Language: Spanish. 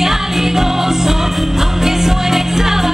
y alidoso, aunque suene extravagante.